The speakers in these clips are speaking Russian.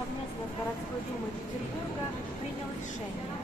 совместно с городской думой Петербурга принял решение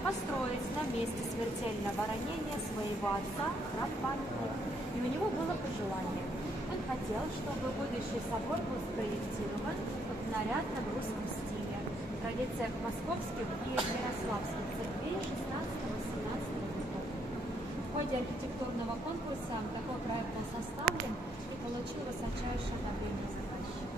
построить на месте смертельного ранения своего отца храм памяти. И у него было пожелание. Он хотел, чтобы будущий собор был спроектирован в нарядном русском стиле, в традициях московских и ярославских церквей 16-18 веков. В ходе архитектурного конкурса такой проект был составлен и получил одобрение заказчика.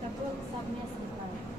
Это был совместный проект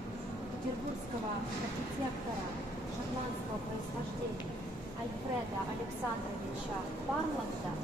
петербургского архитектора шотландского происхождения Альфреда Александровича Парланда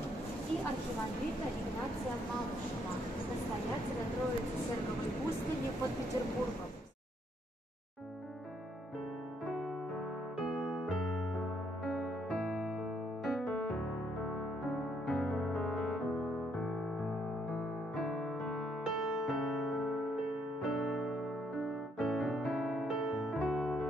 и архимандрита Игнатия Малышева, настоятеля Троицы Серговой пустыни под Петербургом.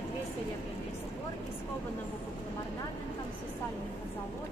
Это две серебряные створки, скованные выпуклым орнаментом, с сальной позолотой.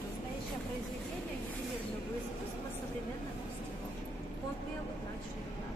Настоящее произведение ювелирного искусства современных мастеров. Копия утраченного.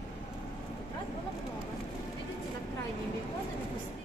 Утрат было много. Видите, над крайними иконами пустые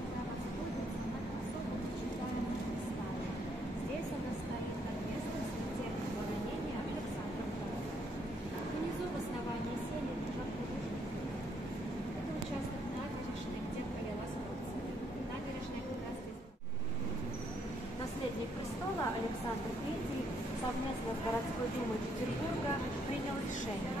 Наследник престола Александр III совместно с городской думой Петербурга принял решение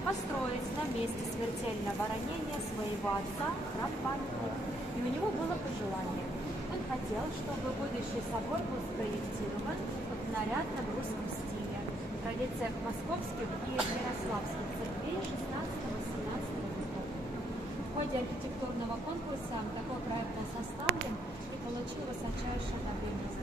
построить на месте смертельного ранения своего отца храм памяти. И у него было пожелание. Он хотел, чтобы будущий собор был спроектирован в нарядном русском стиле, в традициях московских и ярославских церквей 16-18 веков. В ходе архитектурного конкурса такой проект был составлен и получил высочайшее одобрение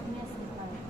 проект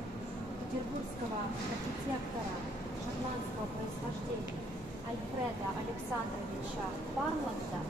петербургского архитектора шотландского происхождения Альфреда Александровича Парланда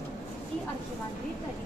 и архимандрита.